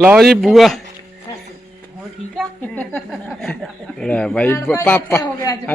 ਲਓ ਜੀ ਬੂਆ। ਹੋਰ ਠੀਕ ਆ? ਲੈ ਬ- ਪਾਪਾ।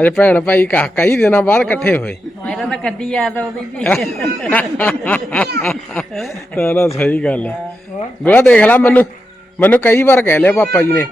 ਅੱਜ? ਭੈਣ ਭਾਈ ਕਾ ਕਈ ਦਿਨਾਂ ਬਾਅਦ ਇਕੱਠੇ ਹੋਏ। ਮੇਰਾ ਤਾਂ ਕੱਦੀ ਯਾਦ ਆਉਂਦੀ ਸੀ ਨਾ ਨਾ ਸਹੀ ਗੱਲ ਹੈ ਬੂਆ ਦੇਖ ਲੈ ਮੈਨੂੰ। ਮੈਨੂੰ ਕਈ ਵਾਰ ਕਹਿ ਲਿਆ ਪਾਪਾ ਜੀ ਨੇ।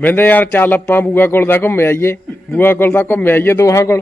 ਕਹਿੰਦੇ ਯਾਰ ਚੱਲ ਆਪਾਂ ਬੂਆ ਕੋਲ ਦਾ ਘੁੰਮ ਆਈਏ। ਬੂਆ ਕੋਲ ਦਾ ਘੁੰਮ ਆਈਏ ਦੋਹਾਂ ਕੋਲ।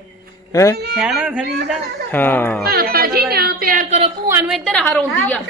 ਹੈ? ਸਿਆਣਾ ਖਰੀਦਾ ਹਾਂ। ਪਾਪਾ ਜੀ ਨਾ ਪਿਆਰ ਕਰੋ ਭੂਆ ਨੂੰ ਇੱਧਰ ਆ ਰੋਂਦੀ ਆ।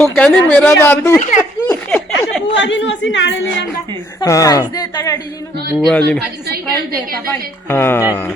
ਉਹ ਕਹਿੰਦੀ ਮੇਰਾ ਦਾਦੂ ਅੱਛਾ ਬੂਆ ਜੀ ਨੂੰ ਅਸੀਂ ਨਾਲੇ ਲੈ ਆਂਦਾ। ਹਾਂ। ਸਰਪ੍ਰਾਈਜ਼ ਦੇਤਾ ਡੈਡੀ ਜੀ ਨੂੰ। ਬੂਆ ਜੀ ਨੂੰ। ਅੱਜ ਸਹੀ ਕਰਦੇ ਕਹਿੰਦੇ ਹਾਂ।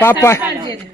ਪਾਪਾ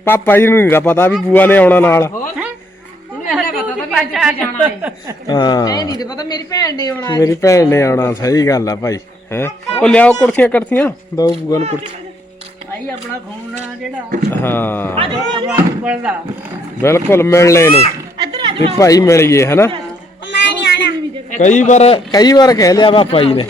ਪਾਪਾ ਜੀ ਨੂੰ ਨਹੀਂ ਪਤਾ ਵੀ ਬੂਆ ਨੇ ਆਉਣਾ ਨਾਲ। ਇਹਨੂੰ ਇਹਦਾ ਪਤਾ ਤਾਂ ਵੀ ਅੱਜ ਕਿੱਥੇ ਜਾਣਾ ਹੈ। ਹਾਂ। ਨਹੀਂ ਤੇ ਪਤਾ ਮੇਰੀ ਭੈਣ ਨੇ ਆਉਣਾ ਮੇਰੀ ਭੈਣ ਨੇ ਆਉਣਾ ਸਹੀ ਗੱਲ ਆ ਭਾਈ ਹੈ। ਉਹ ਲਿਆਓ ਕੁਰਸੀਆਂ ਕਰਤੀਆਂ ਦੋ ਬੂਆ ਨੂੰ ਕੁਰਸੀ। ਆਈ ਆਪਣਾ ਖੂਨ ਆ ਜਿਹੜਾ ਹਾਂ। ਆਪਣਾ ਉੱਪਰਦਾ ਬਿਲਕੁਲ ਮਿਲਣੇ ਨੂੰ। ਇੱਧਰ ਆ ਵੀ ਭਾਈ ਮਿਲੀਏ ਹਨਾ? ਮੈਂ ਨਹੀਂ ਆਣਾ ਕਈ ਵਾਰ ਕਈ ਵਾਰ ਕਹਿ ਲਿਆ ਨੇ।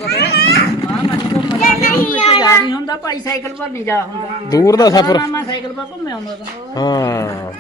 ਨਹੀਂ ਹੁੰਦਾ ਭਾਈ ਸਾਈਕਲ ਪਰ ਨਹੀਂ ਜਾ ਹੁੰਦਾ। ਦੂਰ ਦਾ ਸਫ਼ਰ। ਨਾ ਮੈਂ ਸਾਈਕਲ ਪਰ ਘੁੰਮਿਆ ਹੁੰਦਾ ਤਾਂ। ਹਾਂ।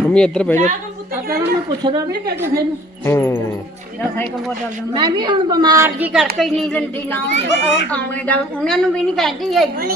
ਮੰਮੀ ਇੱਧਰ ਬਹਿ ਜਾ। ਆਪਾਂ ਨੂੰ ਪੁੱਛਦਾ ਨਹੀਂ ਕਿ ਕਿਸੇ ਨੂੰ। ਹੂੰ। ਜਾਂ ਸਾਈਕਲ ਪਰ ਚੱਲ ਜਾਂਦਾ। ਮੈਂ ਵੀ ਹੁਣ ਬਿਮਾਰ ਜੀ ਕਰਕੇ ਹੀ ਨਹੀਂ ਲੈਂਦੀ ਨਾ। ਉਹ ਆਉਣੇ ਦਾ। ਉਹਨਾਂ ਨੂੰ ਵੀ ਨਹੀਂ ਕਹਿੰਦੀ ਹੈਗੀ।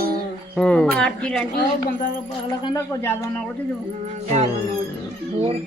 ਹੂੰ। ਬਿਮਾਰ ਜੀ ਰਹਿੰਦੀ ਉਹ ਬੰਦਾ ਤਾਂ ਅਗਲਾ ਕਹਿੰਦਾ ਕੋਈ ਜ਼ਿਆਦਾ ਨਾ ਉਹਦੇ ਜੋ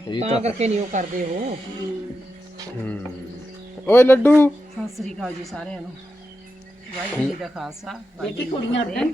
ਇਹ ਤਾਂ ਤਾਂ ਕਰਕੇ ਨਹੀਂ ਉਹ ਕਰਦੇ ਉਹ। ਹੂੰ। ਓਏ ਲੱਡੂ। ਸਤਿ ਸ੍ਰੀ ਅਕਾਲ ਜੀ ਸਾਰਿਆਂ ਨੂੰ। ਵਾਹਿਗੁਰੂ ਜੀ ਦਾ ਖਾਲਸਾ। ਬੇਟੀ ਕੁੜੀਆਂ ਉੱਡਣ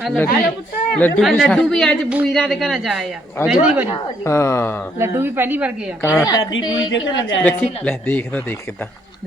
ਆ ਲੱਡੂ। ਲੱਡੂ। ਵੀ ਲੱਡੂ ਵੀ ਅੱਜ ਬੂਈਰਾ ਦੇ ਘਰ ਜਾਏ ਆ ਪਹਿਲੀ ਵਾਰੀ। ਹਾਂ। ਲੱਡੂ ਵੀ ਪਹਿਲੀ ਵਾਰ ਗਏ ਆ। ਕਾਂ ਦਾਦੀ ਪੂਰੀ ਦੇ ਘਰ ਦੇਖੀ ਲੈ ਦੇਖਦਾ ਦੇਖ ਕਿਦਾਂ।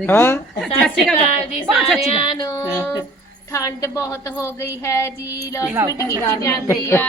ਹਾਂ। ਸਤਿ ਸ਼੍ਰੀ ਅਕਾਲ। ਜੀ ਸਾਰਿਆਂ ਨੂੰ। ਠੰਡ ਬਹੁਤ ਹੋ ਗਈ ਹੈ ਜੀ ਲੋਸਮਿਟ ਕੀਤੀ ਜਾਂਦੀ ਆ।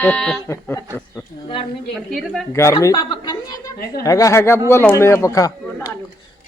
ਗਰਮੀ ਦੇ ਕੀਰ ਦਾ ਗਰਮੀ ਪੱਕਾ ਨਹੀਂ ਹੈਗਾ? ਹੈਗਾ ਹੈਗਾ ਬੂਆ ਲਾਉਨੇ ਆ ਪੱਖਾ।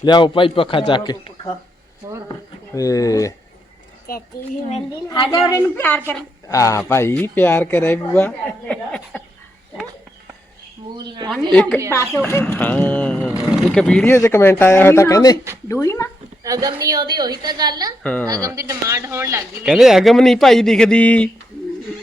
ਲਿਆਓ ਭਾਈ ਪੱਖਾ ਚੱਕ ਕੇ। ਏ ਆ ਜਾ ਉਹਨੂੰ ਨੂੰ ਪਿਆਰ ਕਰ ਆ ਭਾਈ ਪਿਆਰ ਕਰੇ ਬੂਆ। ਇੱਕ ਹੋ ਵੀਡੀਓ 'ਚ ਕਮੈਂਟ ਆਇਆ ਹੋਇਆ ਤਾਂ ਕਹਿੰਦੇ। ਦੂਈ ਮਾਂ। ਅਗਮ ਨਹੀਂ ਉਹਦੀ ਉਹੀ ਤਾਂ ਗੱਲ। ਹਾਂ। ਅਗਮ ਦੀ ਡਿਮਾਂਡ ਹੋਣ ਲੱਗ ਗਈ ਕਹਿੰਦੇ ਅਗਮ ਨਹੀਂ ਭਾਈ ਦਿਖਦੀ।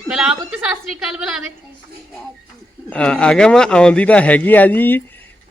ਬਲਾ ਪੁੱਤ ਸਤਿ ਸ਼੍ਰੀ ਅਕਾਲ ਬੁਲਾ ਦੇ। ਹਾਂ, ਅਗਮ ਆਉਂਦੀ ਤਾਂ ਹੈਗੀ ਆ ਜੀ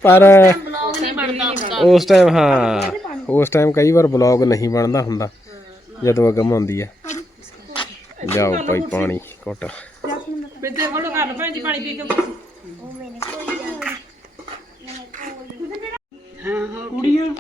ਪਰ ਬਲੌਗ ਨਹੀਂ ਬਣਦਾ ਹੁੰਦਾ। ਉਸ ਟਾਈਮ ਹਾਂ ਉਸ ਟਾਈਮ ਕਈ ਵਾਰ ਬਲੌਗ ਨਹੀਂ ਬਣਦਾ ਹੁੰਦਾ ਜਦੋਂ ਅਗਮ ਆਉਂਦੀ ਆ। ਜਾਓ ਭਾਈ ਪਾਣੀ ਘੁੱਟ। ਪਿੱਛੇ ਕੋਲ ਘਰ ਭੈਣ ਜੀ ਪਾਣੀ ਪੀ ਕੇ। ਹਾਂ ਹਾਂ ਕੁੜੀਆਂ।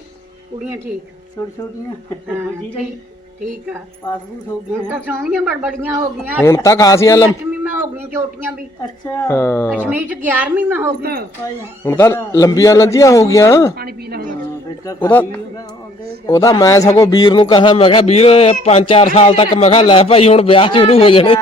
ਕੁੜੀਆਂ ਠੀਕ। ਛੋਟੀ ਛੋਟੀਆਂ ਹਾਂ ਠੀਕ ਠੀਕ ਆ। ਪਾਸਪੋਰਟ ਹੋ ਹੁਣ ਤਾਂ ਸੋਹਣੀਆਂ ਬੜਬੜੀਆਂ ਹੋ ਗਈਆਂ। ਹੁਣ ਤਾਂ ਖਾਸੀਆਂ ਲੰਮ ਅੱਠਵੀਂ ਮੈਂ ਹੋ ਗਈਆਂ ਛੋਟੀਆਂ ਵੀ। ਅੱਛਾ। ਹਾਂ। ਕਸ਼ਮੀਰ ਚ 11ਵੀਂ ਮੈਂ ਹੋ ਗਈ। ਹੁਣ ਤਾਂ ਲੰਬੀਆਂ ਲੰਜੀਆਂ ਹੋ ਗਈਆਂ। ਉਹਦਾ ਉਹਦਾ ਮੈਂ ਸਗੋਂ ਵੀਰ ਨੂੰ ਕਹਾ ਮੈਂ ਕਿਹਾ ਵੀਰ 5-4 ਸਾਲ ਤੱਕ ਮੈਂ ਕਿਹਾ ਲੈ ਭਾਈ ਹੁਣ ਵਿਆਹ ਸ਼ੁਰੂ ਹੋ ਜਾਣੇ।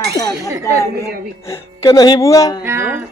ਕਿ ਨਹੀਂ ਬੂਆ?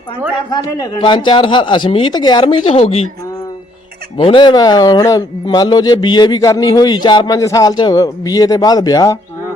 ਪੰਜ ਚਾਰ ਸਾਲੇ ਲੱਗਣ। 5-4 ਸਾਲ ਅਸ਼ਮੀਤ 11ਵੀਂ ਚ ਹੋ ਗਈ। ਹਾਂ। ਉਹਨੇ ਅਹ, ਹੁਣ ਮੰਨ ਲਓ ਜੇ ਬੀਏ ਵੀ ਕਰਨੀ ਹੋਈ 4-5 ਸਾਲ ਚ ਬੀਏ ਤੇ ਬਾਅਦ ਵਿਆਹ। ਹਾਂ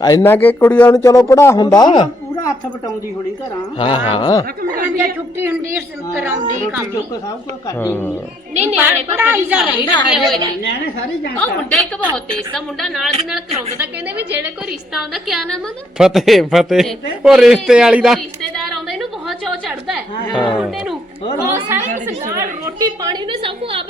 ਹਾਂ। ਇੰਨਾ ਕਿ ਕੁੜੀਆਂ ਨੂੰ ਚਲੋ ਪੜਾ ਹੁੰਦਾ। ਪੂਰਾ ਹੱਥ ਵਟਾਉਂਦੀ ਹੋਣੀ ਘਰਾਂ। ਹਾਂ ਹਾਂ। ਕਹਿੰਦੀ ਛੁੱਟੀ ਹੁੰਦੀ ਹੈ ਕਰਾਉਂਦੀ ਕੰਮ। ਚੁੱਕ ਸਭ ਕੁਝ ਕਰਦੀ ਹੋਣੀ ਨਹੀਂ ਨਿਆਣੇ ਪੜਾਈ ਜਾ ਰਹੇ ਹੋਏ ਨੇ ਨਿਆਣੇ ਸਾਰੇ ਜਾਣ ਉਹ ਮੁੰਡਾ ਇੱਕ ਬਹੁਤ ਤੇਜ਼ ਤਾਂ ਮੁੰਡਾ ਨਾਲ ਦੀ ਨਾਲ ਕਰਾਉਂਦਾ ਤਾਂ ਕਹਿੰਦੇ ਵੀ ਜਿਹੜੇ ਕੋਈ ਰਿਸ਼ਤਾ ਆਉਂਦਾ ਕਿਆ ਨਾਮ ਉਹਦਾ? ਫਤਿਹ ਫਤਿਹ। ਉਹ ਰਿਸ਼ਤੇ ਵਾਲੀ ਦਾ ਰਿਸ਼ਤੇਦਾਰ ਆਉਂਦਾ ਇਹਨੂੰ ਬਹੁਤ ਚਾਅ ਚੜਦਾ ਹੈ। ਮੁੰਡੇ ਨੂੰ ਬਹੁਤ ਸਾਰੇ ਕੁਛ ਨਾਲ ਰੋਟੀ ਪਾਣੀ ਨੇ ਸਭ ਕੁਝ ਆਪ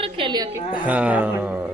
ਰੱਖਿਆ ਲਿਆ ਕੇ। ਹਾਂ।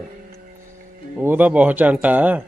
ਉਹ ਤਾਂ ਬਹੁਤ ਚੰਟਾ ਹੈ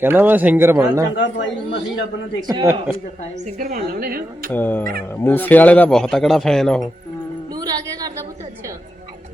ਕਹਿੰਦਾ ਮੈਂ ਸਿੰਗਰ ਬਣਨਾ। ਚੰਗਾ ਭਾਈ ਮਸੀ ਰੱਬ ਨੂੰ ਦੇਖਿਆ ਦਿਖਾਏ। ਸਿੰਗਰ ਬਣਨਾ ਉਹਨੇ ਹਾਂ? ਹਾਂ ਮੂਸੇ ਵਾਲੇ ਦਾ ਬਹੁਤ ਤਕੜਾ ਫੈਨ ਆ ਉਹ। ਨੂਰ ਆ ਗਿਆ ਕਰਦਾ ਪੁੱਤ ਅੱਛਾ।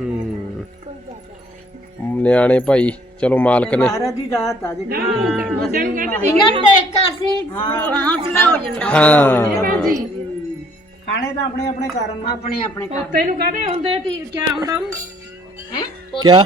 ਹੂੰ। ਨਿਆਣੇ ਭਾਈ ਚਲੋ ਮਾਲਕ ਨੇ। ਮਹਾਰਾਜ ਦੀ ਦਾਤ ਆ ਜਿਹੜੀ ਇਹਨਾਂ ਨੂੰ ਦੇਖ ਕੇ ਅਸੀਂ ਹੌਸਲਾ ਹੋ ਜਾਂਦਾ ਹਾਂ। ਖਾਣੇ ਤਾਂ ਆਪਣੇ ਆਪਣੇ ਕਰਮ ਆ। ਆਪਣੇ ਆਪਣੇ ਘਰ ਤੈਨੂੰ ਕਹਦੇ ਹੁੰਦੇ ਤੀ ਕੀ ਹੁੰਦਾ ਉਹਨੂੰ? ਕਿਆ?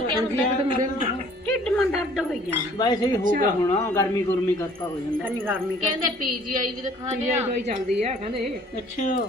ਮਨ ਦਰਦ ਹੋਈ ਜਾਂਦਾ ਵੈਸੇ ਹੀ ਹੋਊਗਾ ਹੁਣ ਗਰਮੀ ਗੁਰਮੀ ਕਰਤਾ ਹੋ ਜਾਂਦਾ। ਕੰਨੀ ਗਰਮੀ ਕਹਿੰਦੇ ਪੀਜੀਆਈ ਵੀ ਦਿਖਾ ਲਿਆ। ਦਵਾਈ ਚੱਲਦੀ ਆ ਕਹਿੰਦੇ। ਅੱਛਾ।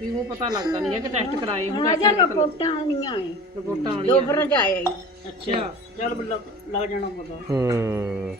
ਵੀ ਉਹ ਪਤਾ ਲੱਗਦਾ ਨਹੀਂ ਹੈ ਕਿ ਟੈਸਟ ਕਰਾਏ ਹੁਣ ਆ ਜਾ ਰਿਪੋਰਟਾਂ ਆਉਣੀਆਂ ਏ। ਰਿਪੋਰਟਾਂ ਦੋ ਫਿਰ ਜਾਏ ਅੱਛਾ। ਚੱਲ ਲੱਗ ਲੱਗ ਜਾਣਾ ਪਤਾ। ਹੂੰ।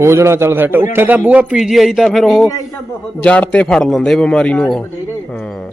ਹੋ ਜਾਣਾ ਚੱਲ ਸੈੱਟ ਉੱਥੇ ਤਾਂ ਬੂਆ ਪੀਜੀਆਈ ਤਾਂ ਫਿਰ ਉਹ ਇਹ ਤਾਂ ਬਹੁਤ ਜੜ ਤੇ ਫੜ ਲੈਂਦੇ ਬਿਮਾਰੀ ਨੂੰ ਉਹ। ਹਾਂ।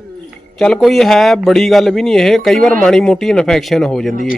ਚੱਲ ਕੋਈ ਹੈ ਬੜੀ ਗੱਲ ਵੀ ਨਹੀਂ ਇਹ। ਕਈ ਵਾਰ ਮਾੜੀ ਮੋਟੀ ਇਨਫੈਕਸ਼ਨ ਹੋ ਜਾਂਦੀ ਏ।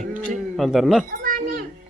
ਅੰਦਰ ਨਾ।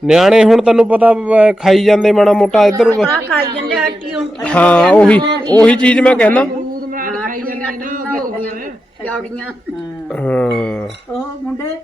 ਨਿਆਣੇ ਹੁਣ ਤੈਨੂੰ ਪਤਾ ਅਹ, ਖਾਈ ਜਾਂਦੇ ਮਾੜਾ ਮੋਟਾ ਇੱਧਰ ਆ ਖਾਈ ਜਾਂਦੇ ਹੱਟੀ ਹੁੰਦੀ ਹਾਂ ਉਹੀ ਉਹੀ ਚੀਜ਼ ਮੈਂ ਕਹਿੰਦਾ। ਖਾਈ ਜਾਂਦੇ ਨਾ ਹੋ ਗਈਆਂ ਜੌੜੀਆਂ ਹਾਂ। ਉਹ ਮੁੰਡੇ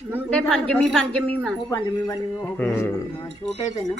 ਮੁੰਡੇ ਪੰਜਵੀਂ ਪੰਜਵੀਂ ਮਾਂ ਉਹ ਪੰਜਵੀਂ ਵਾਲੀ ਉਹ ਹਾਂ ਛੋਟੇ ਤੇ ਨਾ।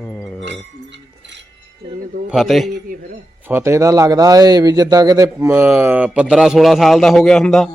ਹੂੰ। ਜਿਹੜੀਆਂ ਦੋ ਫਤਿਹ। ਫਤਿਹ ਦਾ ਲੱਗਦਾ ਏ ਵੀ ਜਿੱਦਾਂ ਕਿਤੇ 15 16 ਸਾਲ ਦਾ ਹੋ ਗਿਆ ਹੁੰਦਾ।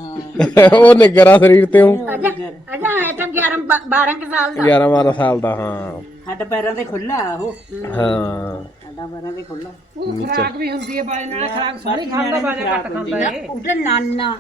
ਉਹ ਨਿੱਗਰਾ ਸਰੀਰ ਤੇ ਉਹ। ਅਜਾ ਅਜਾ ਹੈ ਤਾਂ 11 12 ਕੁ ਸਾਲ ਦਾ। 11 12 ਸਾਲ ਦਾ ਹਾਂ। ਹੱਡ ਪੈਰਾਂ ਤੇ ਖੁੱਲਾ ਉਹ। ਹਾਂ। ਹੱਡਾਂ ਪੈਰਾਂ ਤੇ ਖੁੱਲਾ ਉਹ ਖਰਾਕ ਵੀ ਹੁੰਦੀ ਹੈ ਬਾਜੇ ਨਾਲ ਖਰਾਕ ਸਾਰੀ ਖਾਂਦਾ ਬਾਜਾ ਘੱਟ ਖਾਂਦਾ ਹੈ ਉਹਦਾ ਨਾਨਾ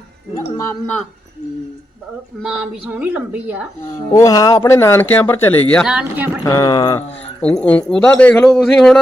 ਮਾਮਾ ਅਹ ਮਾਂ ਵੀ ਸੋਹਣੀ ਲੰਬੀ ਆ। ਉਹ ਹਾਂ ਆਪਣੇ ਨਾਨਕਿਆਂ ਪਰ ਚਲੇ ਗਿਆ। ਨਾਨਕਿਆਂ ਪਰ ਹਾਂ। ਉਹ- ਉਹ- ਉਹਦਾ ਦੇਖ ਲਓ ਤੁਸੀਂ ਹੁਣ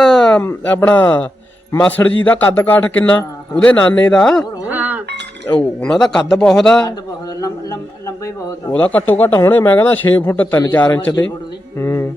ਆਪਣਾ ਮਾਸੜ ਜੀ ਦਾ ਕੱਦ ਕਾਠ ਕਿੰਨਾ ਉਹਦੇ ਨਾਨੇ ਦਾ। ਹਾਂ। ਉਹ- ਉਹਨਾਂ ਦਾ ਕੱਦ ਬਹੁਤ ਆ। ਬਹੁਤ ਲੰਮ- ਲੰਮ- ਲੰਬੇ ਬਹੁਤ ਆ। ਉਹਦਾ ਘੱਟੋ ਘੱਟ ਹੋਣੇ ਮੈਂ ਕਹਿੰਦਾ 6 ਫੁੱਟ 3-4 ਇੰਚ ਦੇ। ਫੁੱਟ ਦੇ। ਹੂੰ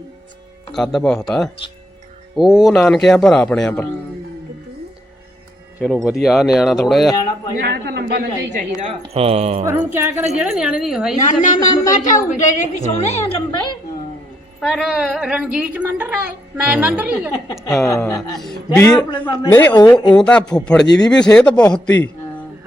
ਕੱਦ ਬਹੁਤ ਆ। ਉਹ ਨਾਨਕਿਆਂ ਪਰ ਆ ਪਰ। ਚਲੋ ਵਧੀਆ ਨਿਆਣਾ ਥੋੜਾ ਜਿਹਾ। ਨਿਆਣਾ ਤਾਂ ਲੰਬਾ ਲੰਜਾ ਹੀ ਚਾਹੀਦਾ। ਹਾਂ। ਪਰ ਹੁਣ ਕਿਆ ਕਰੇ ਜਿਹੜੇ ਨਿਆਣੇ ਦੀ ਹੋਈ ਨਾਨਾ ਮਾਮਾ ਤਾਂ ਉਹਦੇ ਦੇ ਵੀ ਸੋਹਣੇ ਆ ਲੰਬੇ। ਪਰ ਰਣਜੀਤ ਮੰਦਰ ਹੈ। ਮੈਂ ਹੀ। ਹਾਂ। ਵੀਰ ਨਹੀਂ ਉਹ ਉਹ ਤਾਂ ਫੁੱਫੜ ਜੀ ਦੀ ਵੀ ਸਿਹਤ ਬਹੁਤ ਤੀ।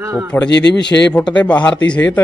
ਫੁੱਫੜ ਜੀ ਦੀ ਵੀ 6 ਫੁੱਟ ਤੇ ਬਾਹਰ ਤੀ ਸਿਹਤ।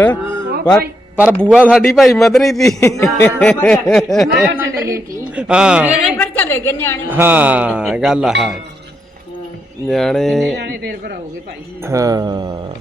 ਪਰ ਪਰ ਬੂਆ ਸਾਡੀ ਭਾਈ ਮਦਰੀ ਤੀ। ਮੈਂ ਹੀ ਸੀ ਹਾਂ। ਮੇਰੇ ਪਰ ਚਲੇ ਗਏ ਨਿਆਣੇ। ਹਾਂ ਗੱਲ ਆ ਹੈ। ਨਿਆਣੇ ਨਿਆਣੇ ਫੇਰ ਪਰ ਆਉਗੇ ਭਾਈ। ਹਾਂ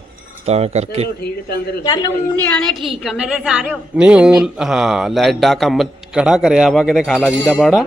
ਤਾਂ ਕਰਕੇ। ਚਲੋ ਠੀਕ ਤੰਦਰੁਸਤ ਚੱਲ ਉਹ ਨਿਆਣੇ ਠੀਕ ਆ ਮੇਰੇ ਸਾਰੇ ਨਹੀਂ ਉਹ ਹਾਂ ਲੈਡਾ ਕੰਮ ਕੜਾ ਕਰਿਆ ਵਾ ਕਿਤੇ ਖਾਲਾ ਜੀ ਦਾ ਬਾੜਾ।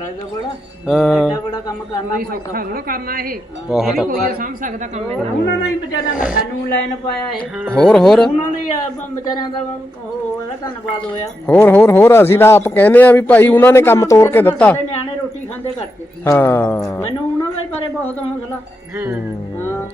ਐਡਾ ਬੜਾ ਕੰਮ ਕਰਨਾ ਸੌਖਾ ਥੋੜਾ ਕਰਨਾ ਇਹ। ਬਹੁਤ ਕੋਈ ਸਮਝ ਸਕਦਾ ਕੰਮ ਇਹਨਾਂ ਉਹਨਾਂ ਨੇ ਹੀ ਵਿਚਾਰਿਆਂ ਨੇ ਸਾਨੂੰ ਲੈਣ ਪਾਇਆ ਇਹ। ਹੋਰ ਹੋਰ। ਉਹਨਾਂ ਦੇ ਆ ਵਿਚਾਰਿਆਂ ਦਾ ਉਹ ਇਹਦਾ ਧੰਨਵਾਦ ਹੋਇਆ। ਹੋਰ ਹੋਰ ਹੋਰ ਅਸੀਂ ਤਾਂ ਆਪ ਕਹਿੰਦੇ ਆ ਵੀ ਭਾਈ ਉਹਨਾਂ ਨੇ ਕੰਮ ਤੋੜ ਕੇ ਦਿੱਤਾ। ਸਾਡੇ ਨਿਆਣੇ ਰੋਟੀ ਖਾਂਦੇ ਕਰਦੇ ਹਾਂ। ਮੈਨੂੰ ਉਹਨਾਂ ਦੇ ਬਾਰੇ ਬਹੁਤ ਹੌਸਲਾ। ਹਾਂ।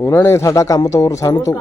ਉਹਨਾਂ ਨੇ ਸਾਡਾ ਕੰਮ ਤੋੜ ਸਾਨੂੰ ਤੋਂ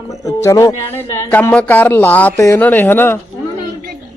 ਚਲੋ ਨਿਆਣੇ ਕੰਮ ਕਰ ਲਾ ਤੇ ਉਹਨਾਂ ਨੇ ਹਨਾ।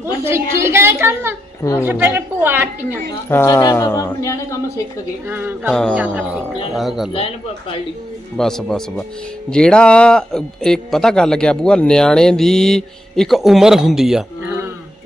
ਉਹ ਸਿੱਖੀ ਗਏ ਕੰਮ? ਉਸ ਫਿਰ ਪੁਆਟੀਆਂ ਹਾਂ। ਨਿਆਣੇ ਕੰਮ ਸਿੱਖ ਗਏ। ਹਾਂ ਕੰਮ ਜ਼ਿਆਦਾ ਸਿੱਖ ਆ ਗੱਲ ਆ। ਲੈਣ ਪ- ਪੜ ਲਈ ਬਸ ਬਸ ਬਸ। ਜਿਹੜਾ ਇੱਕ ਪਤਾ ਗੱਲ ਕਿਆ ਬੂਆ ਨਿਆਣੇ ਦੀ ਇੱਕ ਉਮਰ ਹੁੰਦੀ ਆ।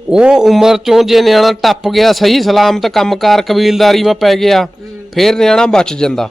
ਉਹ ਉਮਰ ਚੋਂ ਜੇ ਨਿਆਣਾ ਟੱਪ ਗਿਆ ਸਹੀ ਸਲਾਮਤ ਕੰਮਕਾਰ ਕਬੀਲਦਾਰੀ ਮੈਂ ਪੈ ਗਿਆ ਫੇਰ ਨਿਆਣਾ ਬਚ ਜਾਂਦਾ।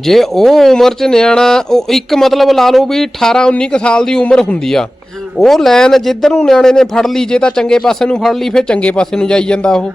ਜੇ ਉਹ ਉਮਰ ਚ ਨਿਆਣਾ ਉਹ ਇੱਕ ਮਤਲਬ ਲਾ ਲਓ ਵੀ 18 19 ਕੁ ਸਾਲ ਦੀ ਉਮਰ ਹੁੰਦੀ ਆ। ਉਹ ਲਾਈਨ ਜਿੱਧਰ ਨੂੰ ਨਿਆਣੇ ਨੇ ਫੜ ਲਈ ਜੇ ਤਾਂ ਚੰਗੇ ਪਾਸੇ ਨੂੰ ਫੜ ਲਈ ਫਿਰ ਚੰਗੇ ਪਾਸੇ ਨੂੰ ਜਾਈ ਜਾਂਦਾ ਉਹ।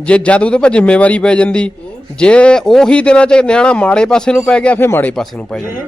ਜੇ ਜਦ ਉਹਦੇ ਪਰ ਜ਼ਿੰਮੇਵਾਰੀ ਪੈ ਜਾਂਦੀ। ਜੇ ਉਹੀ ਦਿਨਾਂ 'ਚ ਨਿਆਣਾ ਮਾੜੇ ਪਾਸੇ ਨੂੰ ਪੈ ਗਿਆ ਫਿਰ ਮਾੜੇ ਪਾਸੇ ਨੂੰ ਪੈ ਜਾਂਦਾ।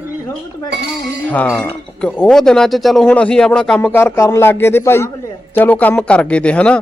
ਹਾਂ ਕਿ ਉਹ ਦਿਨਾਂ 'ਚ ਚਲੋ ਹੁਣ ਅਸੀਂ ਆਪਣਾ ਕੰਮਕਾਰ ਕਰਨ ਲੱਗ ਗਏ ਤੇ ਭਾਈ ਚਲੋ ਕੰਮ ਕਰ ਗਏ ਤੇ ਹਨਾ।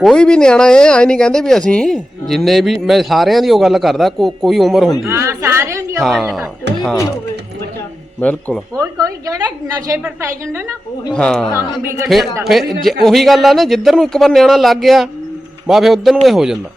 ਕੋਈ ਵੀ ਨਿਆਣਾ ਇਹ ਐ ਨਹੀਂ ਕਹਿੰਦੇ ਵੀ ਅਸੀਂ ਜਿੰਨੇ ਵੀ ਮੈਂ ਸਾਰਿਆਂ ਦੀ ਉਹ ਗੱਲ ਕਰਦਾ ਕੋ- ਕੋਈ ਉਮਰ ਹੁੰਦੀ। ਹੈ। ਹਾਂ ਸਾਰਿਆਂ ਦੀ ਉਹ ਗੱਲ ਹਾਂ ਕਰ ਹਾਂ। ਬਿਲਕੁਲ। ਕੋਈ ਕੋਈ ਜਿਹੜੇ ਨਸ਼ੇ ਪਰ ਪੈ ਜਾਂਦੇ ਨਾ ਉਹੀ ਹਾਂ। ਕੰਮ ਵਿਗੜ ਫਿਰ ਜਾਂਦਾ ਫਿਰ ਜੇ ਉਹੀ ਗੱਲ ਆ ਨਾ ਜਿੱਧਰ ਨੂੰ ਇੱਕ ਵਾਰ ਨਿਆਣਾ ਲੱਗ ਗਿਆ ਬਾ ਫਿਰ ਉਧਰ ਨੂੰ ਇਹ ਹੋ ਜਾਂਦਾ।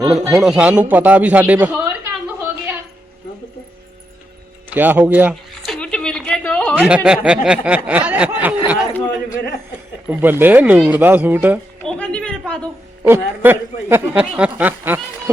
ਹੁਣ ਹੁਣ ਸਾਨੂੰ ਪਤਾ ਵੀ ਸਾਡੇ ਪ- ਹੋਰ ਕੰਮ ਹੋ ਗਿਆ। ਕਿਆ ਹੋ ਗਿਆ? ਸੂਟ ਮਿਲ ਗਏ ਦੋ ਹੋਰ। ਬੱਲੇ ਨੂਰ ਦਾ ਸੂਟ। ਉਹ ਕਹਿੰਦੀ ਮੇਰੇ ਪਾ ਦੋ।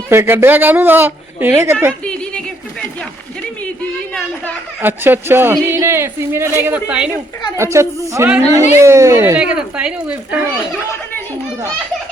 ਫੇ ਕੱਢਿਆ ਕਾਹਨੂੰ ਦਾ? ਇਹਨੇ ਕਿੱਥੇ ਦੀਦੀ ਨੇ ਗਿਫਟ ਭੇਜਿਆ ਜਿਹੜੀ ਮੇਰੀ ਦੀਦੀ ਨੰਦ ਦਾ। ਅੱਛਾ ਅੱਛਾ। ਨੇ ਸੀ ਮੇਰੇ ਲੈ ਕੇ ਦਿੱਤਾ ਇਹਨੂੰ ਅੱਛਾ ਸਿੰਮੀ ਨੇ ਲੈ ਕੇ ਦਿੱਤਾ ਇਹਨੂੰ ਗਿਫਟ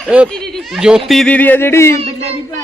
ਇਹ ਜੋਤੀ ਦੀਦੀ। ਆ ਜਿਹੜੀ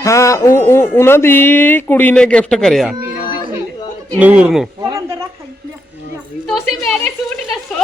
ਹਾਂ ਉਹ ਉਹ- ਉਹਨਾਂ ਦੀ ਕੁੜੀ ਨੇ ਗਿਫਟ ਕਰਿਆ। ਨੂਰ ਨੂੰ। ਤੁਸੀਂ ਮੇਰੇ ਸੂਟ ਦੱਸੋ।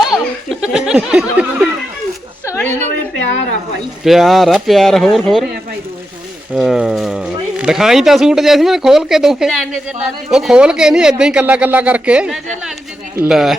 ਇਹਨੂੰ ਪਿਆਰ ਆ ਭਾਈ। ਪਿਆਰ ਆ ਪਿਆਰ ਹੋਰ ਹੋਰ। ਇਹ ਭਾਈ ਦੋਵੇਂ ਸੋਹਣੇ। ਹਾਂ। ਦਿਖਾਈ ਤਾਂ ਸੂਟ ਜੈਸਮੀਨ ਖੋਲ ਕੇ ਦੋਹੇ ਲੈਣੇ ਦੇ ਲੱਗ ਉਹ ਖੋਲ ਕੇ ਨਹੀਂ ਏਦਾਂ ਹੀ ਕੱਲਾ ਕੱਲਾ ਕਰਕੇ। ਨਜ਼ਰ ਲੱਗ ਜੂਗੀ ਲੈ।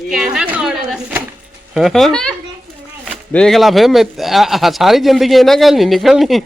ਕਹਿੰਦਾ ਕੌਣ ਆ? ਦੱਸ ਹਾਂ। ਦੇਖ ਲਾ ਫੇ ਮੈਂ ਸਾਰੀ ਜ਼ਿੰਦਗੀ ਇਹਨਾਂ ਗੱਲ ਨਹੀਂ ਨਿਕਲਣੀ।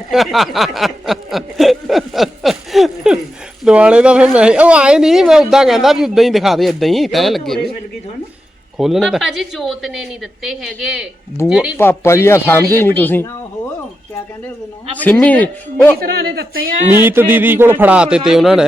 ਦਿਵਾਲੇ ਦਾ ਫੇ ਮੈਂ ਉਹ ਆਏ ਨਹੀਂ ਮੈਂ ਉਦਾਂ ਕਹਿੰਦਾ ਵੀ ਉਦਾਂ ਹੀ ਦਿਖਾ ਦੇ ਇਦਾਂ ਹੀ ਤੈ ਲੱਗੇ ਵੀ ਮਿਲ ਗਈ ਤੁਹਾਨੂੰ। ਖੋਲਣੇ ਤਾਂ ਪਾਪਾ ਜੀ ਜੋਤ ਨੇ ਨਹੀਂ ਦਿੱਤੇ ਹੈਗੇ। ਬੂਆ ਪਾਪਾ ਜੀ ਆ ਸਮਝੇ ਨਹੀਂ ਤੁਸੀਂ। ਨਾ ਉਹ ਕੀ ਕਹਿੰਦੇ ਉਹਦੇ ਨਾਮ? ਸਿੰਮੀ ਉਹ ਤਰ੍ਹਾਂ ਨੇ ਦਿੱਤੇ ਆ ਮੀਤ ਦੀਦੀ ਕੋਲ ਫੜਾ ਤੇ ਤੇ ਉਹਨਾਂ ਨੇ।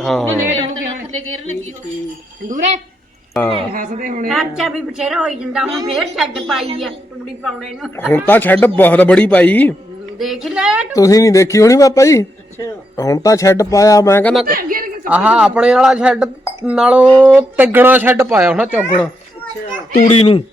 ਹਾਂ। ਉਹਦੇ ਨਾਲ ਥੱਲੇ ਗੇਰ ਲੱਗੀ ਹੋਈ। ਦੂਰੇ। ਹਾਂ। ਹੱਸਦੇ ਹੋਣੇ ਖਰਚਾ ਵੀ ਬਥੇਰਾ ਹੋਈ ਜਾਂਦਾ ਹੁਣ ਫੇਰ ਛੱਡ ਪਾਈ ਆ ਟੁਕੜੀ ਪਾਉਣੇ ਨੂੰ। ਹੁਣ ਤਾਂ ਛੱਡ ਬਹੁਤ ਬੜੀ ਪਾਈ। ਦੇਖ ਲੈ। ਤੁਸੀਂ ਨਹੀਂ ਦੇਖੀ ਹੋਣੀ ਪਾਪਾ ਜੀ? ਅੱਛਾ। ਹੁਣ ਤਾਂ ਛੱਡ ਪਾਇਆ ਮੈਂ ਕਹਿੰਦਾ ਆਹ ਆਪਣੇ ਵਾਲਾ ਛੱਡ ਨਾਲੋਂ ਤਿੱਗਣਾ ਛੱਡ ਪਾਇਆ ਹੋਣਾ ਚੌਗਣਾ। ਤੂੜੀ ਨੂੰ।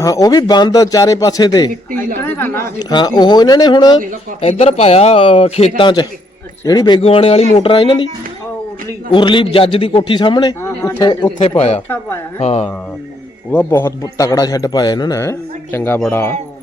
ਹਾਂ ਉਹ ਵੀ ਬੰਦ ਚਾਰੇ ਪਾਸੇ ਤੇ। ਹਾਂ ਉਹ ਇਹਨਾਂ ਨੇ ਹੁਣ ਇੱਧਰ ਪਾਇਆ ਖੇਤਾਂ 'ਚ। ਜਿਹੜੀ ਬੇਗੂਆਣੇ ਵਾਲੀ ਮੋਟਰ ਆ ਇਹਨਾਂ ਦੀ। ਉਰਲੀ। ਉਰਲੀ ਜੱਜ ਦੀ ਕੋਠੀ ਸਾਹਮਣੇ ਉੱਥੇ ਉੱਥੇ ਪਾਇਆ। ਹੈ। ਉਹਦਾ ਬਹੁਤ ਤਕੜਾ ਛੱਡ ਪਾਇਆ ਇਹਨਾਂ ਨੇ। ਚੰਗਾ ਬੜਾ। ਹੂੰ।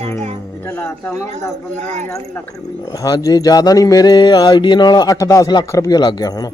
ਚਲਾਤਾ ਹੁਣ 10 15000 ਲੱਖ ਰੁਪਏ ਹਾਂਜੀ ਜ਼ਿਆਦਾ ਨਹੀਂ ਮੇਰੇ ਆਈਡੀ ਨਾਲ 8-10 ਲੱਖ ਰੁਪਇਆ ਲੱਗ ਗਿਆ ਹੁਣ।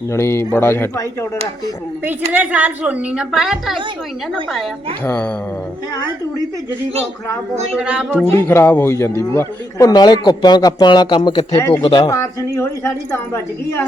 ਜਣੀ ਬੜਾ ਛੱਡ ਭਾਈ ਚੌੜੇ ਰੱਖ ਕੇ ਪਾਉਣਾ ਪਿਛਲੇ ਸਾਲ ਸੋਨੀ ਨਾ ਪਾਇਆ ਤਾਂ ਇਸ ਮਹੀਨੇ ਨਾ ਪਾਇਆ। ਹਾਂ। ਆਏ ਤੂੜੀ ਭੇਜਦੀ ਬਹੁਤ ਖਰਾਬ ਬਹੁਤ ਖਰਾਬ ਹੋ ਤੂੜੀ ਖਰਾਬ ਹੋਈ ਜਾਂਦੀ ਬੂਆ। ਉਹ ਨਾਲੇ ਕੁੱਪਾਂ ਕੱਪਾਂ ਵਾਲਾ ਕੰਮ ਕਿੱਥੇ ਪੁੱਗਦਾ ਬਾਰਿਸ਼ ਨਹੀਂ ਹੋਈ ਸਾਡੀ ਤਾਂ ਬਚ ਗਈ ਆਹ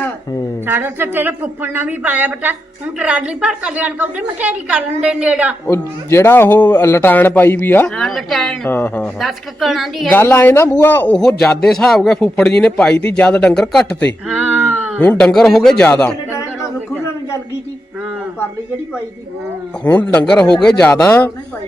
ਸਾਡਾ ਤੇ ਤੇਰੇ ਫੁੱਫੜ ਨਾਲ ਵੀ ਪਾਇਆ ਬੇਟਾ। ਹੁਣ ਟਰਾਲੀ ਭਰ ਕੇ ਲਿਆਣ ਕੇ ਉਹਦੇ ਮਕੈਰੀ ਕਰਨ ਦੇ ਨੇੜਾ। ਉਹ ਜਿਹੜਾ ਉਹ ਲਟਾਣ ਪਾਈ ਵੀ ਆ? ਹਾਂ ਲਟੈਣ। ਹਾਂ ਹਾਂ ਹਾਂ। 10 ਕਕਣਾ ਦੀ ਗੱਲ ਆਏ ਨਾ ਬੂਆ ਉਹ ਜਾਦੇ ਹਿਸਾਬ ਗਏ ਫੁੱਫੜ ਜੀ ਨੇ ਪਾਈ ਤੀ ਜਦ ਡੰਗਰ ਘੱਟ ਤੇ। ਹਾਂ। ਹੁਣ ਡੰਗਰ ਹੋ ਗਏ ਜ਼ਿਆਦਾ। ਖੁੱਲਣ ਨੂੰ ਜਲ ਗਈ ਸੀ? ਹਾਂ। ਪਰਲੀ ਜਿਹੜੀ ਪਾਈ ਸੀ। ਹੁਣ ਡੰਗਰ ਹੋ ਗਏ ਜ਼ਿਆਦਾ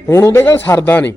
ਹੁਣ ਉਹਦੇ ਕੋਲ ਸਰਦਾ ਨਹੀਂ।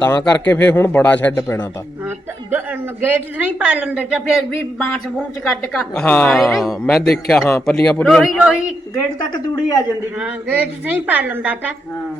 ਤਾਂ ਕਰਕੇ ਫੇਰ ਹੁਣ ਬੜਾ ਛੱਡ ਪੈਣਾ ਤਾਂ। ਹਾਂ, ਤੇ ਦ- ਗੇਟ ਨਹੀਂ ਪਾ ਲੈਂਦੇ ਤਾਂ ਫਿਰ ਵੀ ਬਾਂਸ ਬੂੰਸ ਕੱਢ ਕਾ ਹਾਂ ਮੈਂ ਦੇਖਿਆ ਹਾਂ ਪੱਲੀਆਂ ਪੁੱਲੀਆਂ ਰੋਈ ਰੋਈ ਗੇਟ ਤੱਕ ਤੂੜੀ ਆ ਜਾਂਦੀ। ਹਾਂ ਗੇਟ ਨਹੀਂ ਪਾ ਲੈਂਦਾ ਤਾਂ। ਹਾਂ।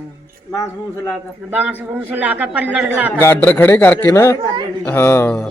ਮਾਸ ਮੂਸ ਲਾ ਕੇ ਬਾਂਸ ਬੂੰਸ ਲਾ ਕੇ ਪੱਲੜ ਲਾ ਕੇ। ਗਾਡਰ ਖੜੇ ਕਰਕੇ ਨਾ ਹਾਂ।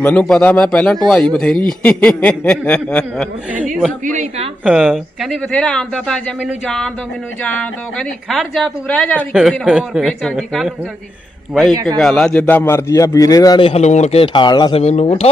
ਮੈਨੂੰ ਪਤਾ ਮੈਂ ਪਹਿਲਾਂ ਢਵਾਈ ਬਥੇਰੀ। ਕਹਿੰਦੀ ਸੁੱਕੀ ਨਹੀਂ ਤਾਂ। ਹਾਂ। ਕਹਿੰਦੀ ਬਥੇਰਾ ਆਂਦਾ ਤਾਂ ਜੇ ਮੈਨੂੰ ਜਾਣ ਦੋ ਮੈਨੂੰ ਜਾਣ ਦੋ। ਕਹਿੰਦੀ ਖੜ ਜਾ ਤੂੰ ਰਹਿ ਜਾ ਇੱਕ ਦਿਨ ਹੋਰ ਫੇਰ ਚੱਲ ਜੀ ਕੱਲ ਨੂੰ ਚੱਲ ਜੀ। ਬਾਈ ਇੱਕ ਗੱਲ ਆ ਜਿੱਦਾਂ ਮਰਜ਼ੀ ਆ ਵੀਰੇ ਨਾਲੇ ਹਲੂਣ ਕੇ ਠਾਲ ਲਾ ਸਵੇ ਨੂੰ। ਉਠ।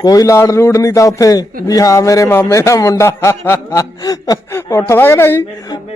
ਕੋਈ ਲਾੜ ਰੂੜ ਨਹੀਂ ਤਾਂ ਉੱਥੇ ਵੀ ਹਾਂ ਮੇਰੇ ਮਾਮੇ ਦਾ ਮੁੰਡਾ। ਉੱਠਦਾ ਕਿ ਨਹੀਂ?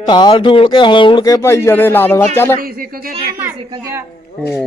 ਠਾਲ ਠੂਲ ਕੇ ਹਲੂਣ ਕੇ ਭਾਈ ਜਦੇ ਲਾ ਦੇਣਾ ਚੱਲ। ਗੱਡੀ ਸਿੱਖ ਗਿਆ ਟਰੈਕਟਰ ਸਿੱਖ ਗਿਆ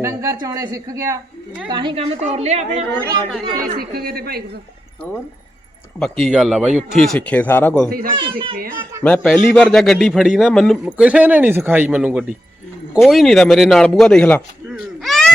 ਡੰਗਰ ਚੌਣੇ ਸਿੱਖ ਗਿਆ ਤਾਂ ਹੀ ਕੰਮ ਤੋਰ ਲਿਆ ਆਪਣਾ। ਤੇ ਸਿੱਖ ਗਏ ਤੇ ਭਾਈ ਕੁਛ। ਹੋਰ ਪੱਕੀ ਗੱਲ ਆ ਬਾਈ ਉੱਥੇ ਹੀ ਸਿੱਖੇ ਸਾਰਾ ਕੁਝ ਸਭ ਕੁਝ ਸਿੱਖੇ ਆ। ਮੈਂ ਪਹਿਲੀ ਵਾਰ ਜਦ ਗੱਡੀ ਫੜੀ ਨਾ ਮੈਨੂੰ ਕਿਸੇ ਨੇ ਨਹੀਂ ਸਿਖਾਈ ਮੈਨੂੰ ਗੱਡੀ। ਕੋਈ ਨਹੀਂ ਤਾਂ ਮੇਰੇ ਨਾਲ ਬੂਆ ਦੇਖ ਲਾ।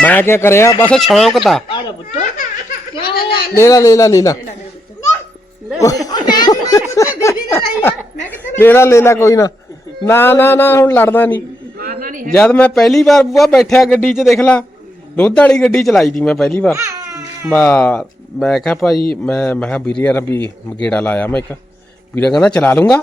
ਮੈਂ ਕੀ ਕਰਿਆ? ਬਸ ਸ਼ੌਂਕ ਤਾਂ। ਆ ਜਾ ਪੁੱਤ ਲੈ ਲਾ ਲੈ ਲਾ ਲੈ ਲਾ। ਲੈ ਲਾ ਲੈ ਲਾ, ਕੋਈ ਨਾ। ਨਾ ਨਾ ਨਾ, ਹੁਣ ਲੜਦਾ ਨਹੀਂ ਜਦ ਮੈਂ ਪਹਿਲੀ ਵਾਰ ਬੂਆ ਬੈਠਿਆ ਗੱਡੀ 'ਚ ਦੇਖ ਲਾ, ਦੁੱਧ ਵਾਲੀ ਗੱਡੀ ਚਲਾਈ ਦੀ ਮੈਂ ਪਹਿਲੀ ਵਾਰ। ਮੈਂ ਮੈਂ ਕਿਹਾ ਭਾਈ, ਮੈਂ ਮੈਂ ਕਿਹਾ ਵੀਰੇ ਯਾਰ ਵੀ ਗੇੜਾ ਲਾਇਆ ਮੈਂ ਇੱਕ। ਵੀਰਾ ਕਹਿੰਦਾ, ਚਲਾ ਲੂੰਗਾ।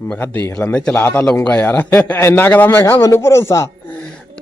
ਮੈਂ ਕਿਹਾ ਦੇਖ ਲੈਂਦੇ ਚਲਾ ਤਾਂ ਲਊਂਗਾ ਯਾਰ। ਇੰਨਾ ਕਦਾ ਮੈਂ ਕਿਹਾ ਮੈਨੂੰ ਭਰੋਸਾ।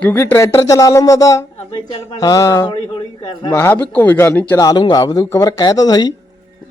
ਕਿਉਂਕਿ ਟਰੈਕਟਰ ਚਲਾ ਲੈਂਦਾ ਤਾਂ। ਅਬੇ ਚੱਲ ਪਣ ਹੌਲੀ ਹੌਲੀ ਕਰ ਮੈਂ ਕਿਹਾ ਵੀ ਕੋਈ ਗੱਲ ਨਹੀਂ ਚਲਾ ਲੂੰਗਾ ਤੂੰ ਇੱਕ ਵਾਰ ਕਹਿ ਤਾਂ ਸਹੀ।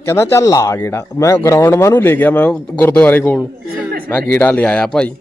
ਕਹਿੰਦਾ ਚੱਲ ਲਾ ਗੇੜਾ। ਮੈਂ ਗਰਾਊਂਡ ਮਾ ਨੂੰ ਲੈ ਗਿਆ ਮੈਂ ਗੁਰਦੁਆਰੇ ਕੋਲ ਮੈਂ ਗੇੜਾ ਲਿਆਇਆ ਭਾਈ।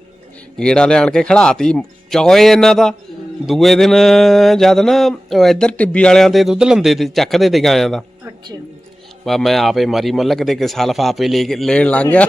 ਗੇੜਾ ਲਿਆਣ ਕੇ ਖੜਾਤੀ। ਚੋਏ ਇਹਨਾਂ ਦਾ। ਦੂਏ ਦਿਨ ਜਦ ਨਾ ਇੱਧਰ ਟਿੱਬੀ ਵਾਲਿਆਂ ਤੇ ਦੁੱਧ ਲੰਦੇ ਤੇ ਚੱਕਦੇ ਤੇ ਗਾਇਆਂ ਦਾ। ਅੱਛਾ। ਵਾ ਮੈਂ ਆਪੇ ਮਾਰੀ ਮੱਲਕ ਦੇ ਕੇ ਸਲਫ ਆਪੇ ਲੈ ਕੇ ਲੈਣ ਲੰਘ ਗਿਆ।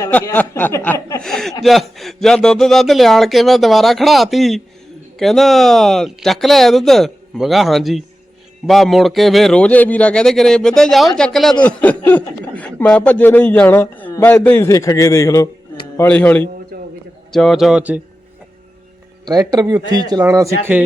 ਜਦ ਜਦ ਦੁੱਧ ਦੱਧ ਲਿਆਣ ਕੇ ਮੈਂ ਦੁਬਾਰਾ ਖੜਾਤੀ ਕਹਿੰਦਾ ਚੱਕ ਲਿਆ ਦੁੱਧ? ਬਗਾ ਹਾਂਜੀ। ਬਾ ਮੁੜ ਕੇ ਫੇਰ ਰੋਜੇ ਵੀਰਾ ਕਹਦੇ ਕਰੇ ਬਿੰਦੇ ਜਾਓ ਚੱਕ ਲਿਆ ਦੁੱਧ। ਮੈਂ ਭੱਜੇ ਨਹੀਂ ਜਾਣਾ। ਮੈਂ ਇਦਾਂ ਹੀ ਸਿੱਖ ਕੇ ਦੇਖ ਲਓ। ਹੌਲੀ ਹੌਲੀ। ਚੋ ਚੋ ਚ। ਟਰੈਕਟਰ ਵੀ ਉੱਥੇ ਹੀ ਚਲਾਉਣਾ ਸਿੱਖੇ।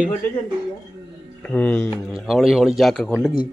ਹੂੰ ਹੌਲੀ ਹੌਲੀ ਜੱਕ ਖੁੱਲ ਗਈ।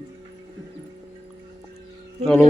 ਚਲੋ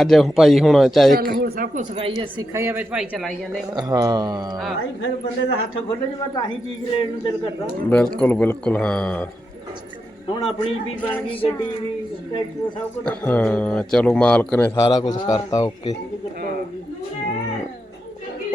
ਅੱਜ ਭਾਈ ਹੁਣ ਚਾਹੇ ਚੱਲ ਹੁਣ ਸਭ ਕੁਝ ਸਿਖਾਈ ਸਿੱਖਾਈ ਆ ਵਿੱਚ ਭਾਈ ਚਲਾਈ ਜਾਂਦੇ ਹੁਣ। ਹਾਂ। ਭਾਈ ਫਿਰ ਬੰਦੇ ਦਾ ਹੱਥ ਖੁੱਲ ਜਵਾ ਤਾਂ ਹੀ ਚੀਜ਼ ਲੈਣ ਨੂੰ ਦਿਲ ਕਰਦਾ। ਬਿਲਕੁਲ ਬਿਲਕੁਲ ਹਾਂ। ਹੁਣ ਆਪਣੀ ਵੀ ਬਣ ਗਈ ਗੱਡੀ ਵੀ ਟਰੈਕਟਰ ਸਭ ਕੁਝ ਹਾਂ ਚਲੋ ਮਾਲਕ ਨੇ ਸਾਰਾ ਕੁਝ ਕਰਤਾ ਓਕੇ।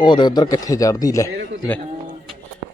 ਉਹਦੇ ਉਧਰ ਕਿੱਥੇ ਚੜਦੀ ਲੈ ਲੈ।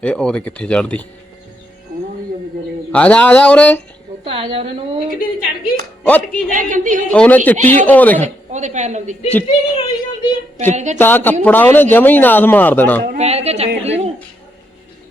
ਇਹ ਉਹਦੇ ਕਿੱਥੇ ਚੜਦੀ ਆ ਜਾ ਆ ਜਾ ਉਰੇ। ਉਹ ਤਾਂ ਆ ਜਾ ਉਹਨਾਂ ਨੂੰ। ਇੱਕ ਦਿਨ ਚੜ ਗਈ ਉਹ ਕੀ ਜਾ ਗੰਦੀ ਹੋ ਉਹਨੇ ਚਿੱਟੀ ਉਹ ਦੇਖ। ਉਹਦੇ ਪੈਰ ਲਾਉਂਦੀ। ਚਿੱਟ- ਰੋਈ ਜਾਂਦੀ ਪੈਰ ਕੇ ਚਿੱਟਾ ਕੱਪੜਾ ਉਹਨੇ ਜਮਾ ਹੀ ਨਾਸ ਮਾਰ ਦੇਣਾ। ਪੈਰ ਕੇ ਚੱਕਦੀ ਨੂੰ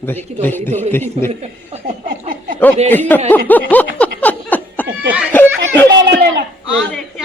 ਦੇਖ ਦੇਖ ਦੇਖ ਦੇਖ ਦੇਖ ਉਹ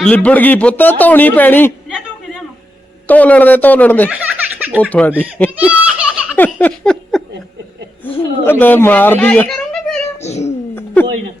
ਲਿਬੜ ਗਈ ਪੁੱਤ ਧੋਣੀ ਪੈਣੀ। ਲੈ ਤੂੰ ਕਿਹਦੇ ਨੂੰ ਧੋਲਣ ਦੇ ਧੋਲਣ ਦੇ। ਉਹ ਤੁਹਾਡੀ ਲੈ। ਮਾਰਦੀ ਆ। ਕੋਈ ਨਾ।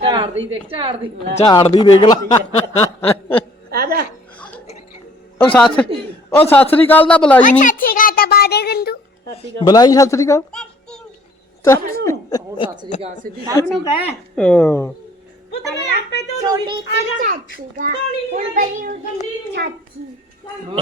ਝਾੜਦੀ ਦੇਖ ਝਾੜਦੀ। ਝਾੜਦੀ ਦੇਖ ਲਾ। ਆ ਜਾ। ਉਹ ਸੱਸ ਉਹ ਸਤਿ ਸ੍ਰੀ ਅਕਾਲ ਦਾ ਬੁਲਾਈ ਨਹੀਂ ਅੱਛੀ ਗਾ ਤਾਂ ਬਾਦੇ ਗੰਦੂ ਬੁਲਾਈ ਸਤਿ ਸ੍ਰੀ ਅਕਾਲ। ਹੋਰ ਦੀ ਗੱਲ ਸਿੱਧੀ ਸਭ ਨੂੰ ਕਹਿ। ਹਾਂ ਪੁੱਤ ਮੈਂ ਆਪੇ ਤੋਂ ਛੋਟੀ ਚਾਚੀ ਗਾ ਹੁਣ ਬੜੀ ਉਦੰਦੀ ਚਾਚੀ।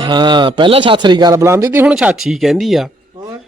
ਹਾਂ ਪਹਿਲਾਂ ਸਤਿ ਸ੍ਰੀ ਅਕਾਲ ਬੁਲਾਉਂਦੀ ਤੀ ਹੁਣ ਛਾਛੀ ਕਹਿੰਦੀ ਆ। ਹੋਰ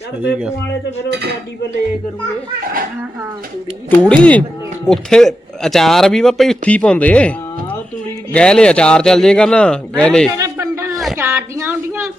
ਚੱਲ ਬੇਪੂ ਵਾਲੇ ਤੇ ਫਿਰ ਉਹ ਸਾਡੀ ਬੱਲੇ ਇਹ ਕਰੂਗੇ। ਹਾਂ ਹਾਂ। ਤੂੜੀ ਤੂੜੀ? ਉੱਥੇ ਅਚਾਰ ਵੀ ਵਾ ਭਈ ਉੱਥੀ ਪਾਉਂਦੇ। ਹਾਂ ਤੂੜੀ ਦੀ ਗੈਲੇ ਅਚਾਰ ਚੱਲ ਜੇਗਾ ਨਾ ਗੈਲੇ ਤੇਰੇ ਪੰਡਾਂ ਅਚਾਰ ਦੀਆਂ ਹੁੰਦੀਆਂ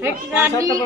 ਫਿਰ ਟਰਾਲੀ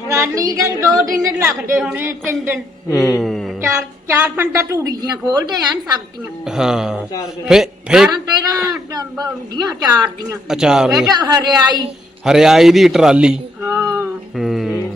ਟਰਾਲੀ ਦੇ ਦੋ ਦਿਨ ਲੱਗਦੇ ਹੋਣੇ ਤਿੰਨ ਦਿਨ। ਹੂੰ। ਚਾਰ ਚਾਰ ਪੰਡਾ ਟੂੜੀ ਦੀਆਂ ਖੋਲਦੇ ਆਂ ਸਬਤੀਆਂ ਹਾਂ। ਫੇ ਫੇ 12 13 ਦੀਆਂ ਚਾਰ ਦੀਆਂ। ਅਚਾਰ। ਫਿਰ ਦੀਆਂ। ਹਰਿਆਈ। ਹਰਿਆਈ ਦੀ ਟਰਾਲੀ। ਹਾਂ। ਹੂੰ।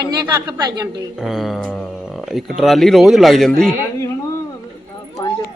ਇੰਨੇ ਕੱਖ ਪੈ ਜਾਂਦੇ। ਹਾਂ ਇੱਕ ਟਰਾਲੀ ਰੋਜ਼ ਲੱਗ ਜਾਂਦੀ।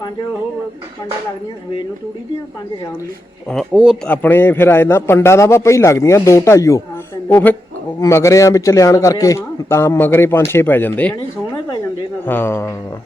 ਪੰਜ ਉਹ ਪੰਡਾ ਲੱਗਦੀਆਂ ਸਵੇਰ ਨੂੰ ਤੂੜੀ ਦੀਆਂ ਪੰਜ ਸ਼ਾਮ ਨੂੰ ਹਾਂ, ਉਹ ਤਾਂ ਆਪਣੇ ਫਿਰ ਆਏ ਨਾ ਪੰਡਾ ਦਾ ਵਾ ਪਈ ਲੱਗਦੀਆਂ ਦੋ ਢਾਈਓ ਉਹ। ਫਿਰ ਮਗਰਿਆਂ ਵਿੱਚ ਲਿਆਣ ਕਰਕੇ ਤਾਂ ਮਗਰੇ ਪੰਜ ਛੇ ਪੈ ਜਾਂਦੇ। ਨਹੀਂ ਸੋਹਣੇ ਪੈ ਜਾਂਦੇ ਮੈਂ ਹਾਂ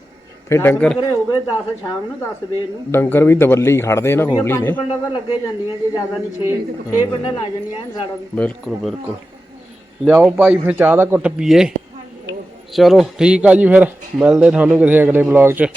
ਫਿਰ ਡੰਗਰ ਕਰੇ ਹੋ ਗਏ 10 ਸ਼ਾਮ ਨੂੰ 10 ਸਵੇਰ ਨੂੰ। ਡੰਗਰ ਵੀ ਦਬੱਲੀ ਖੜਦੇ ਨਾ ਖੋਲੀ ਪੰਜ ਨੇ ਪੰਡਾ ਤਾਂ ਲੱਗੇ ਜਾਂਦੀਆਂ ਜੇ ਜ਼ਿਆਦਾ ਨਹੀਂ 6 6 ਪੰਡਾ ਲੱਗ ਜਾਂਦੀਆਂ ਐਨ ਸਾੜਾ ਵੀ ਬਿਲਕੁਲ ਬਿਲਕੁਲ। ਲਿਆਓ ਭਾਈ ਫਿਰ ਚਾਹ ਦਾ ਘੁੱਟ ਪੀਏ। ਚਲੋ ਠੀਕ ਆ ਜੀ ਫਿਰ। ਮਿਲਦੇ ਤੁਹਾਨੂੰ ਕਿਸੇ ਅਗਲੇ ਬਲੌਗ 'ਚ।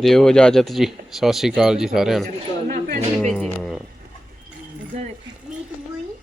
ਦਿਓ ਇਜਾਜ਼ਤ ਜੀ। ਸਤਿ ਸ਼੍ਰੀ ਅਕਾਲ ਜੀ ਸਾਰਿਆਂ ਨੂੰ।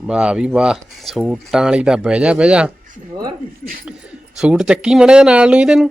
ਵਾਹ ਵੀ ਵਾਹ ਸੂਟਾਂ ਵਾਲੀ ਤਾਂ ਬਹਿ ਜਾ ਬਹਿ ਜਾ। ਸੂਟ ਚੱਕੀ ਮੜਿਆ ਨਾਲ ਨੂੰ ਹੀ ਤੈਨੂੰ?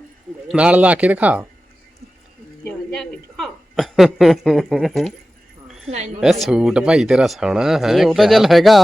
ਨਾਲ ਲਾ ਕੇ ਦਿਖਾ। ਇਹ ਸੂਟ ਭਾਈ ਤੇਰਾ ਸੋਹਣਾ ਹੈ ਉਹ ਤਾਂ ਚੱਲ ਹੈਗਾ।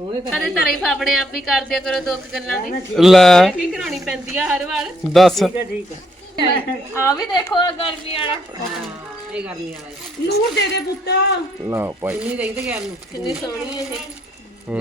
ਕਦੇ ਤਾਰੀਫ ਆਪਣੇ ਆਪ ਵੀ ਕਰ ਦਿਆ ਕਰੋ ਦੋ ਕੁ ਗੱਲਾਂ ਦੀ। ਲੈ। ਕੀ ਕਰਾਉਣੀ ਪੈਂਦੀ ਆ ਹਰ ਵਾਰ? ਦੱਸ। ਠੀਕ ਹੈ ਆ ਵੀ ਦੇਖੋ ਗਰਮੀ ਵਾਲਾ। ਇਹ ਕਰਨੀ ਵਾਲਾ ਹੈ ਨੂਰ ਦੇ ਦੇ ਪੁੱਤ। ਲਓ ਭਾਈ। ਨਹੀਂ ਦੇਖਦੇ ਗਿਆ ਨੂੰ ਕਿੰਨੀ ਸੋਹਣੀ ਇਹ। ਹੂੰ।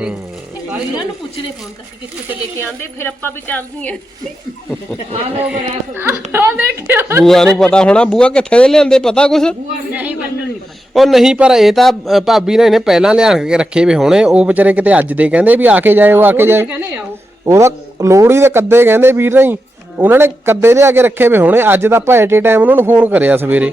ਇਹਨਾਂ ਨੂੰ ਪੁੱਛਦੇ ਫੋਨ ਕਰਕੇ ਕਿੱਥੇ ਤੇ ਲੈ ਕੇ ਆਂਦੇ ਫਿਰ ਆਪਾਂ ਵੀ ਚੱਲਦੀਆਂ। ਆ ਲੋ ਬੜਾ ਆ ਦੇਖਿਓ। ਬੂਆ ਨੂੰ ਪਤਾ ਹੋਣਾ ਬੂਆ ਕਿੱਥੇ ਦੇ ਲਿਆਂਦੇ ਪਤਾ ਕੁਛ? ਨਹੀਂ ਮੈਨੂੰ ਨਹੀਂ ਪਤਾ ਉਹ ਨਹੀਂ ਪਰ ਇਹ ਤਾਂ ਅ, ਭਾਬੀ ਨੇ ਇਹਨੇ ਪਹਿਲਾਂ ਲਿਆ ਕੇ ਰੱਖੇ ਵੇ ਹੋਣੇ। ਉਹ ਵਿਚਾਰੇ ਕਿਤੇ ਅੱਜ ਦੇ ਕਹਿੰਦੇ ਵੀ ਆ ਕੇ ਜਾਇਓ ਆ ਕੇ ਜਾਇਓ ਕਹਿੰਦੇ ਆ ਉਹ। ਉਹਦਾ ਲੋੜੀ ਦੇ ਕੱਦੇ ਕਹਿੰਦੇ ਵੀਰ ਨਹੀਂ। ਉਹਨਾਂ ਨੇ ਕੱਦੇ ਲਿਆ ਕੇ ਰੱਖੇ ਵੇ ਹੋਣੇ ਅੱਜ ਦਾ ਭਾਏਟੇ ਟਾਈਮ ਉਹਨਾਂ ਨੂੰ ਫੋਨ ਕਰਿਆ ਸਵੇਰੇ।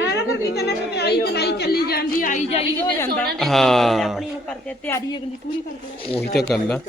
ਆਈ ਚਲਾਈ ਚੱਲੀ ਜਾਂਦੀ ਆਈ ਜਾਈ ਹੋ ਜਾਂਦਾ। ਹਾਂ। ਕਰਕੇ ਤਿਆਰੀ ਅਗਲੀ ਪੂਰੀ ਕਰਕੇ ਉਹੀ ਤਾਂ ਗੱਲ ਆ।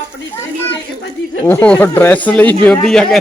ਆਪਣੀ ਡ੍ਰੇਸ ਲੈ ਕੇ ਭੱਜੀ ਉਹ ਡਰੈਸ ਲਈ ਫਿਰਦੀ ਆ ਕਿ।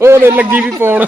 ਉਹਦੇ ਲੱਗੀ ਵੀ ਪਾਉਣ।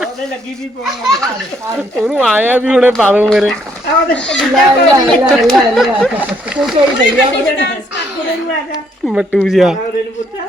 ਉਹਦੇ ਲੱਗੀ ਵੀ ਪਾਉਣ ਉਹਨੂੰ ਆਇਆ ਵੀ ਹੁਣੇ ਪਾ ਦੂੰ ਮੇਰੇ। ਮੱਟੂ ਜਿਹਾ। ਉਹਦੇ ਨੂੰ ਪੁੱਛਿਆ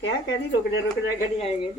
ਕਿਆ ਕਹਿੰਦੀ ਰੁਕ ਜਾ ਰੁਕ ਜਾ ਕਦੀ ਆਏਗੇ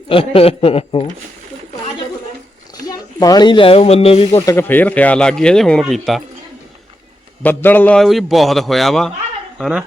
ਪਾਣੀ ਲਿਆਓ ਮੈਨੂੰ ਵੀ ਘੁੱਟ ਕੇ ਫੇਰ ਸਿਆਲ ਲੱਗ ਗਈ ਹਜੇ ਹੁਣ ਪੀਤਾ। ਬੱਦਲ ਲਾਓ ਜੀ ਬਹੁਤ ਹੋਇਆ ਵਾ ਹਨਾ?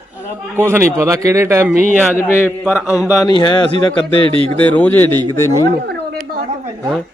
ਕੁਝ ਨਹੀਂ ਪਤਾ ਕਿਹੜੇ ਟਾਈਮ ਮੀਂਹ ਆ ਜਾਵੇ ਪਰ ਆਉਂਦਾ ਨਹੀਂ ਹੈ ਅਸੀਂ ਤਾਂ ਕੱਦੇ ਢੀਕਦੇ ਰੋਜ਼ੇ ਢੀਕਦੇ ਮੀਂਹ ਨੂੰ।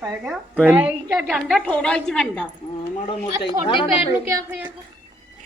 ਪੈ ਗਿਆ। ਪੈਨ ਤਾਂ ਜਾਂਦਾ ਥੋੜਾ ਹੀ ਜਾਂਦਾ ਹਾਂ, ਮਾੜਾ ਮੋਟਾ ਹੀ। ਤੁਹਾਡੇ ਪੈਰ ਨੂੰ ਕਿਆ ਹੋਇਆ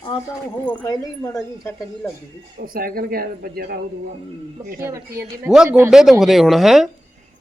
ਆ ਤਾਂ ਉਹ ਪਹਿਲੇ ਹੀ ਮਾੜਾ ਜੀ ਸੱਟ ਜੀ ਲੱਗ ਗਈ। ਉਹ ਸਾਈਕਲ ਗਿਆ ਵੱਜਿਆ ਤਾਂ ਉਹ ਦੂਆ ਮੱਖੀਆਂ ਜਾਂਦੀ ਮੈਂ ਉਹ ਗੋਡੇ ਦੁਖਦੇ ਹੁਣ ਹੈ?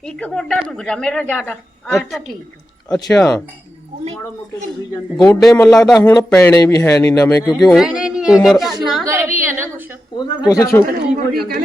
ਇੱਕ ਗੋਡਾ ਦੁਖਦਾ ਮੇਰਾ ਜ਼ਿਆਦਾ ਆ ਤਾਂ ਠੀਕ। ਅੱਛਾ। ਮਾੜਾ ਮੋਟੇ ਦੁਖੀ ਜਾਂਦੇ। ਗੋਡੇ ਮਨ ਲੱਗਦਾ ਹੁਣ ਪੈਣੇ ਵੀ ਹੈ ਨਹੀਂ ਨਵੇਂ ਕਿਉਂਕਿ ਉਹ ਉਮਰ ਸ਼ੂਗਰ ਵੀ ਹੈ ਨਾ ਕੁਛ। ਕੁਛ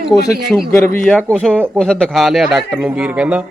ਕੁਛ ਸ਼ੂਗਰ ਵੀ ਆ ਕੁਛ ਕੁਛ ਦਿਖਾ ਲਿਆ ਡਾਕਟਰ ਨੂੰ ਵੀਰ ਕਹਿੰਦਾ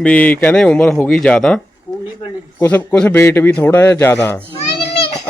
ਵੀ ਕਹਿੰਦੇ ਉਮਰ ਹੋ ਗਈ ਜ਼ਿਆਦਾ। ਹੁਣ ਨਹੀਂ ਬਣੇ ਕੁਛ ਕੁਛ weight ਵੀ ਥੋੜਾ ਜਿਹਾ ਜ਼ਿਆਦਾ।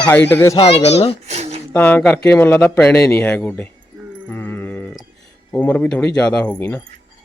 ਹਾਈਟ ਦੇ ਹਿਸਾਬ ਗੱਲ ਨਾ ਤਾਂ ਕਰਕੇ ਮਨ ਲੱਗਦਾ ਪੈਣੇ ਨਹੀਂ ਹੈ ਗੋਡੇ। ਹੂੰ ਉਮਰ ਵੀ ਥੋੜੀ ਜ਼ਿਆਦਾ ਹੋ ਗਈ ਨਾ।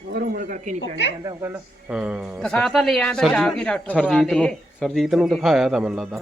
ਹੋਰ ਉਮਰ ਕਰਕੇ ਨਹੀਂ ਪੈਣਾ ਕਹਿੰਦਾ ਉਹ ਕਹਿੰਦਾ। ਹਾਂ ਦਿਖਾ ਤਾਂ ਲਿਆ ਤਾਂ ਜਾ ਕੇ ਡਾਕਟਰ ਕੋਲ ਸਰਜੀਤ ਨੂੰ ਸਰਜੀਤ ਨੂੰ ਦਿਖਾਇਆ ਤਾਂ ਮਨ ਲੱਗਦਾ।